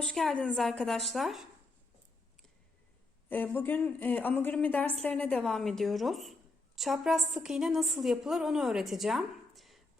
Hoş geldiniz arkadaşlar. Ee, Bugün e, amigurumi derslerine devam ediyoruz. Çapraz sık iğne nasıl yapılır onu öğreteceğim.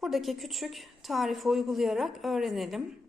Buradaki küçük tarifi uygulayarak öğrenelim.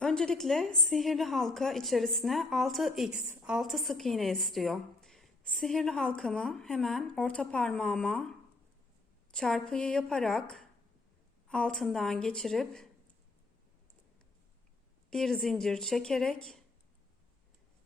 Öncelikle sihirli halka içerisine 6x, 6 sık iğne istiyor. Sihirli halkamı hemen orta parmağıma çarpıyı yaparak altından geçirip bir zincir çekerek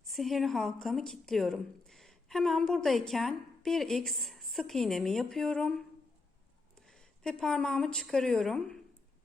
sihirli halkamı kilitliyorum. Hemen buradayken 1x sık iğnemi yapıyorum ve parmağımı çıkarıyorum.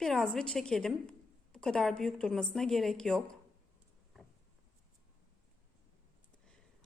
Biraz bir çekelim. Bu kadar büyük durmasına gerek yok.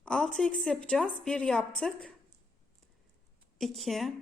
6x yapacağız. 1 yaptık. 2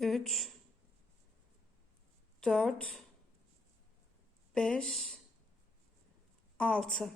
3 4 5 6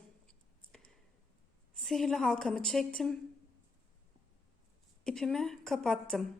Sihirli halkamı çektim. İpimi kapattım.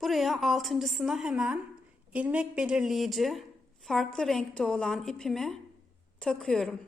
Buraya altıncısına hemen ilmek belirleyici farklı renkte olan ipimi takıyorum.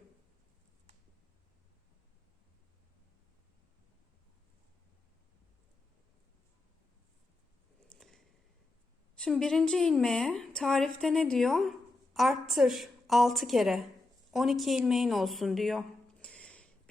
Şimdi birinci ilmeğe tarifte ne diyor? Arttır 6 kere 12 ilmeğin olsun diyor.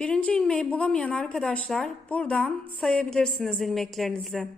Birinci ilmeği bulamayan arkadaşlar buradan sayabilirsiniz ilmeklerinizi.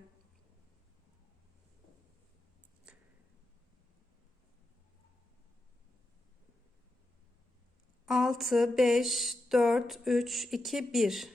Altı, beş, dört, üç, iki, bir.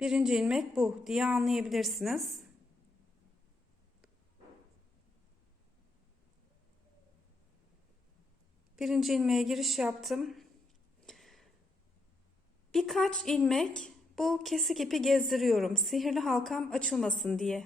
Birinci ilmek bu diye anlayabilirsiniz. Birinci ilmeğe giriş yaptım. Birkaç ilmek bu kesik ipi gezdiriyorum. Sihirli halkam açılmasın diye.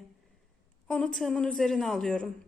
Onu tığımın üzerine alıyorum.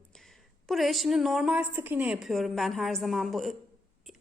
Buraya şimdi normal sık iğne yapıyorum ben her zaman bu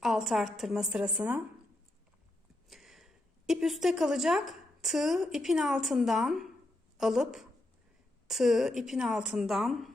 alt arttırma sırasına. İp üstte kalacak. Tığ ipin altından alıp tığ ipin altından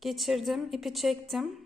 geçirdim. ipi çektim.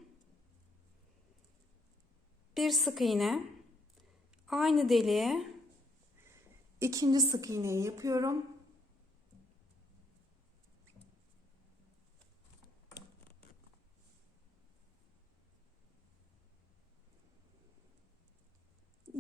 Bir sık iğne Aynı deliğe ikinci sık iğneyi yapıyorum.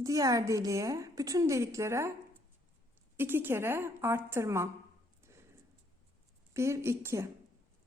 Diğer deliğe, bütün deliklere iki kere arttırma. Bir, iki.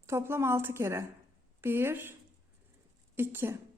Toplam altı kere. Bir, iki.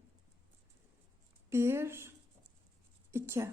Bir, 2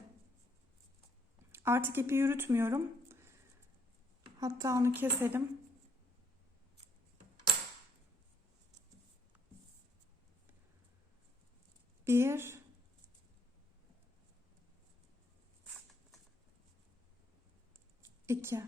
artık ipi yürütmüyorum. Hatta onu keselim. Bir iki.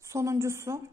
Sonuncusu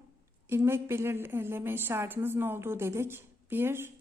ilmek belirleme işaretimizin olduğu delik. Bir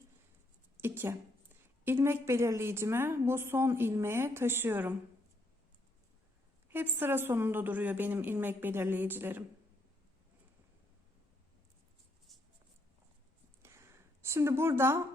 iki ilmek belirleyicimi bu son ilmeğe taşıyorum. Hep sıra sonunda duruyor benim ilmek belirleyicilerim. Şimdi burada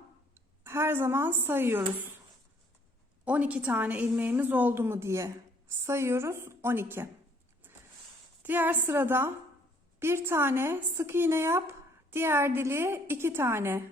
her zaman sayıyoruz. 12 tane ilmeğimiz oldu mu diye sayıyoruz 12. Diğer sırada bir tane sık iğne yap, diğer deliğe iki tane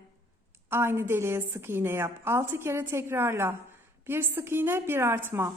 Aynı deliğe sık iğne yap. 6 kere tekrarla. Bir sık iğne, bir artma.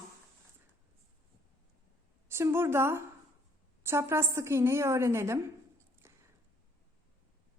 Şimdi burada çapraz sık iğneyi öğrenelim.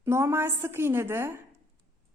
Normal sık iğnede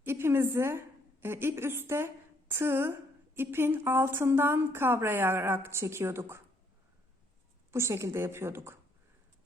ipimizi e, ip üstte tığ ipin altından kavrayarak çekiyorduk. Bu şekilde yapıyorduk.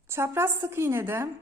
Çapraz sık iğnede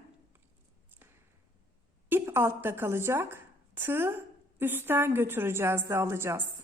ip altta kalacak. Tığ üstten götüreceğiz de alacağız.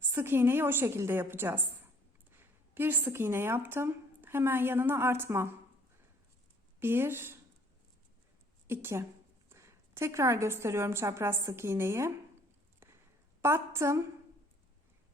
Sık iğneyi o şekilde yapacağız. Bir sık iğne yaptım. Hemen yanına artma. Bir, iki. Tekrar gösteriyorum çapraz sık iğneyi. Battım.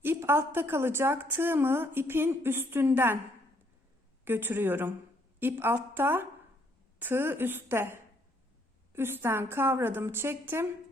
İp altta kalacak. Tığımı ipin üstünden götürüyorum. İp altta, tığ üstte. üstten kavradım, çektim.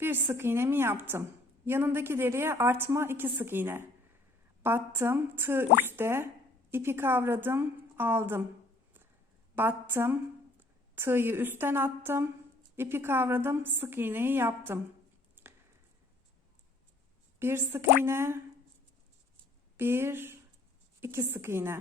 Bir sık iğnemi yaptım. Yanındaki deliğe artma iki sık iğne. Battım, tığ üstte, ipi kavradım, aldım. Battım, tığı üstten attım, ipi kavradım, sık iğneyi yaptım. Bir sık iğne, bir, iki sık iğne.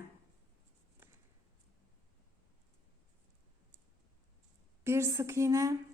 Bir sık iğne,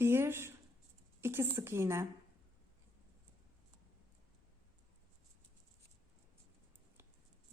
bir, iki sık iğne.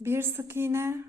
Bir sık iğne,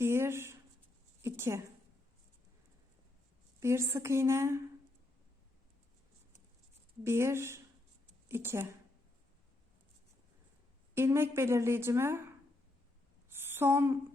bir, iki. Bir sık iğne, bir, iki. İlmek belirleyicimi son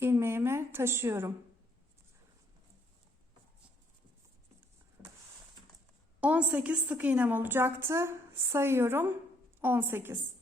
ilmeğime taşıyorum. 18 sık iğnem olacaktı. Sayıyorum. 18.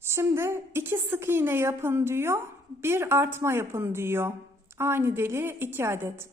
Şimdi iki sık iğne yapın diyor. Bir artma yapın diyor. Aynı deliğe 2 adet.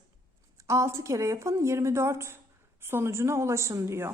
6 kere yapın 24 sonucuna ulaşın diyor.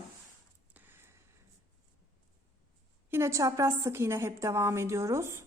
Yine çapraz sık iğne hep devam ediyoruz.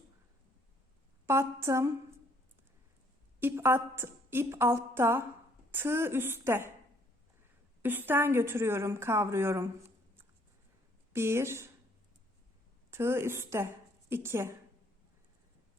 Battım. ip at ip altta, tığ üstte. Üstten götürüyorum, kavruyorum. 1 tığ üstte. 2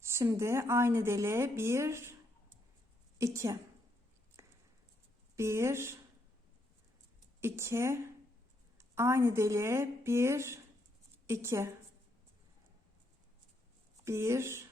Şimdi aynı deliğe 1 2 1 2 aynı deliğe 1 2 1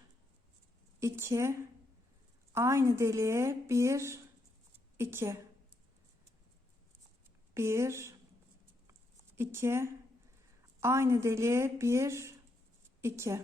2 aynı deliğe 1 2 1 2 aynı deliğe 1 2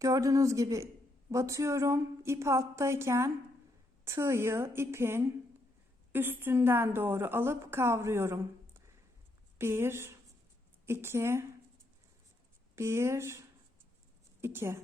Gördüğünüz gibi batıyorum. ip alttayken tığı ipin üstünden doğru alıp kavruyorum. 1 2 1 2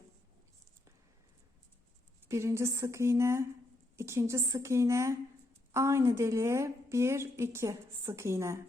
Birinci sık iğne, ikinci sık iğne, aynı deliğe 1 2 sık iğne.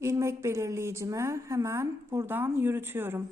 ilmek belirleyicimi hemen buradan yürütüyorum.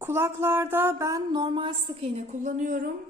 Kulaklarda ben normal sık iğne kullanıyorum.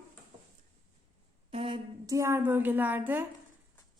Ee, diğer bölgelerde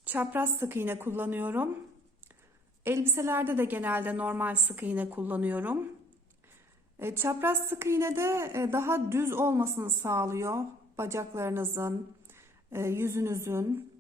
çapraz sık iğne kullanıyorum. Elbiselerde de genelde normal sık iğne kullanıyorum. Ee, çapraz sık iğne de e, daha düz olmasını sağlıyor. Bacaklarınızın, yüzünüzün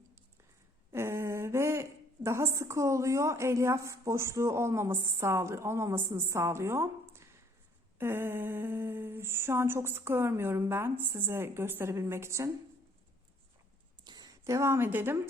ee, ve daha sıkı oluyor. Elyaf boşluğu olmaması sağlıyor, olmamasını sağlıyor. Ee, şu an çok sıkı örmüyorum ben size gösterebilmek için. Devam edelim.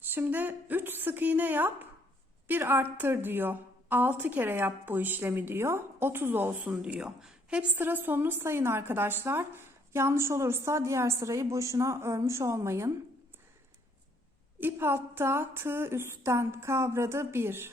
Şimdi 3 sık iğne yap, bir arttır diyor. 6 kere yap bu işlemi diyor. 30 olsun diyor. Hep sıra sonunu sayın arkadaşlar. Yanlış olursa diğer sırayı boşuna örmüş olmayın. İp altta, tığ üstten kavradı 1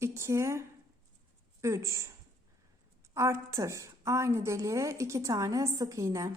2 3 arttır. Aynı deliğe iki tane sık iğne.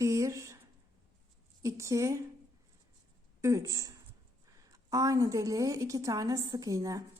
Bir, iki, üç. Aynı deliğe iki tane sık iğne.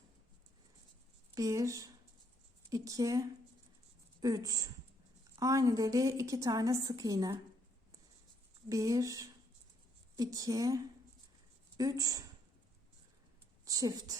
Bir, iki, üç. Aynı deliğe iki tane sık iğne. Bir, iki, üç, çift.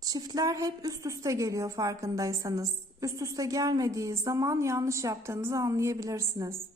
Çiftler hep üst üste geliyor farkındaysanız. Üst üste gelmediği zaman yanlış yaptığınızı anlayabilirsiniz.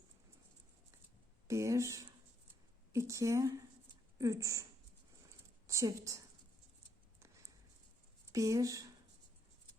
1 2 3 çift 1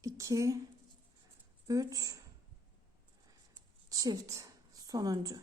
2 3 çift sonuncu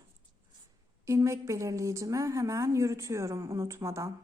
ilmek belirleyicimi hemen yürütüyorum unutmadan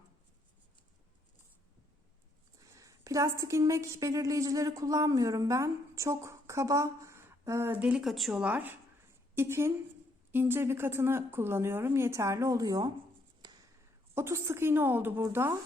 Plastik ilmek belirleyicileri kullanmıyorum ben. Çok kaba e, delik açıyorlar. İpin ince bir katını kullanıyorum. Yeterli oluyor. 30 sık iğne oldu burada.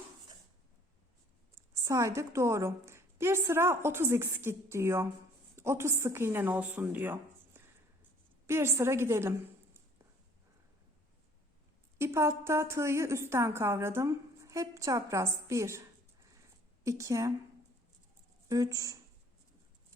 Saydık doğru. Bir sıra 30x git diyor. 30 sık iğnen olsun diyor. Bir sıra gidelim. İp altta tığ'yı üstten kavradım. Hep çapraz. 1 2 3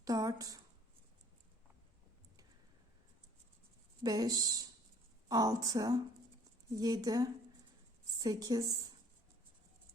4 5 6 7 8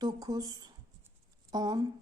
9 10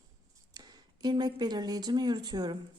ilmek belirleyicimi yürütüyorum.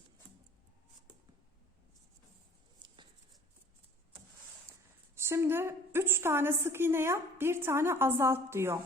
Şimdi 3 tane sık iğne yap, bir tane azalt diyor.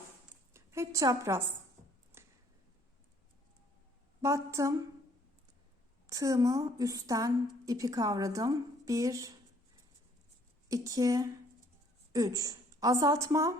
Hep çapraz. Battım. Tığımı üstten ipi kavradım. 1 2 3 azaltma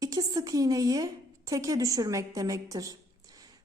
2 sık iğneyi teke düşürmek demektir.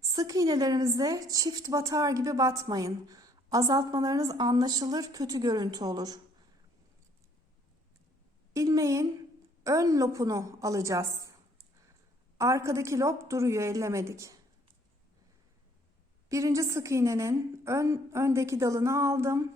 Sık iğnelerinizde çift batar gibi batmayın. Azaltmalarınız anlaşılır, kötü görüntü olur. İlmeğin ön lopunu alacağız. Arkadaki lop duruyor, ellemedik. Birinci sık iğnenin ön, öndeki dalını aldım.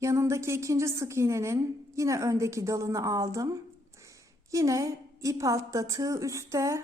Yanındaki ikinci sık iğnenin yine öndeki dalını aldım. Yine ip altta tığ üstte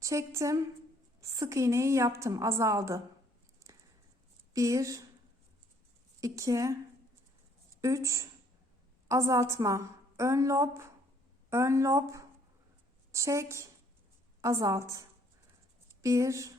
çektim. Sık iğneyi yaptım. Azaldı. 1 2 3 azaltma. Ön lob, ön lob, çek, azalt. 1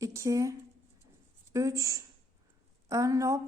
2 3 ön lob,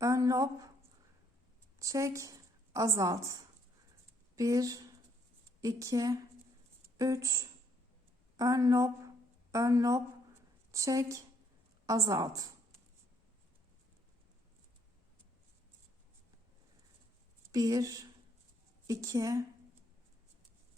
ön lob, çek, azalt. 1 2 3 ön lob, ön lob, çek, azalt. Bir, iki,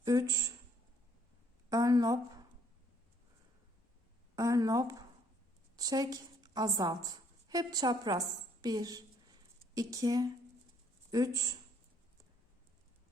üç, ön lob, ön lob, çek, azalt. Hep çapraz. Bir, iki, üç,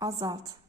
azalt.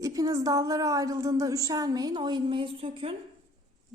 İpiniz dallara ayrıldığında üşenmeyin. O ilmeği sökün.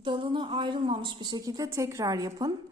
Dalını ayrılmamış bir şekilde tekrar yapın.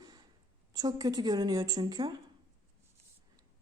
Çok kötü görünüyor çünkü.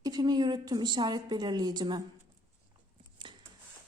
İpimi yürüttüm işaret belirleyicimi.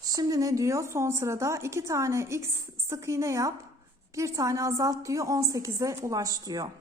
Şimdi ne diyor? Son sırada iki tane x sık iğne yap. Bir tane azalt diyor. 18'e ulaş diyor.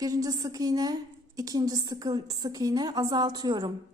Birinci sık iğne, ikinci sık, sık iğne azaltıyorum.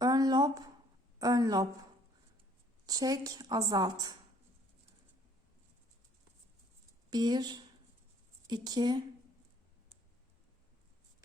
Ön lob, ön lob. Çek, azalt. 1 2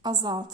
azalt.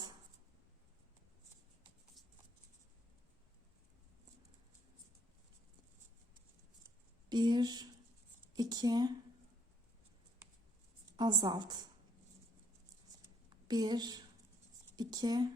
Bir, iki, azalt. Bir, iki,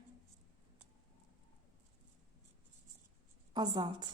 azalt.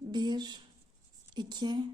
Bir, iki,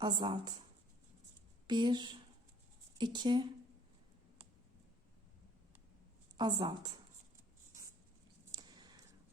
azalt. Bir, iki, azalt.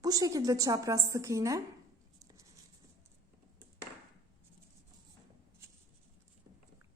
Bu şekilde çapraz sık iğne.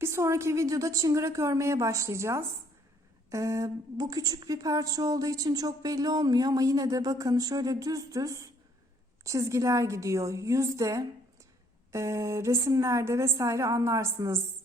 Bir sonraki videoda çıngırak örmeye başlayacağız. Ee, bu küçük bir parça olduğu için çok belli olmuyor ama yine de bakın şöyle düz düz çizgiler gidiyor. Yüzde e, resimlerde vesaire anlarsınız.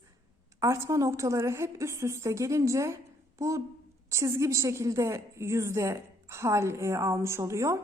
Artma noktaları hep üst üste gelince bu çizgi bir şekilde yüzde hal e, almış oluyor.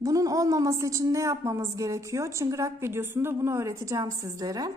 Bunun olmaması için ne yapmamız gerekiyor? Çıngırak videosunda bunu öğreteceğim sizlere.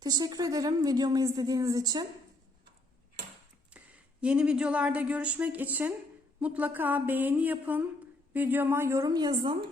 Teşekkür ederim videomu izlediğiniz için. Yeni videolarda görüşmek için Mutlaka beğeni yapın. Videoma yorum yazın.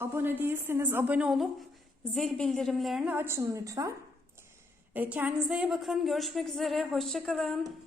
Abone değilseniz abone olup zil bildirimlerini açın lütfen. E, Kendinize iyi bakın. Görüşmek üzere. Hoşçakalın.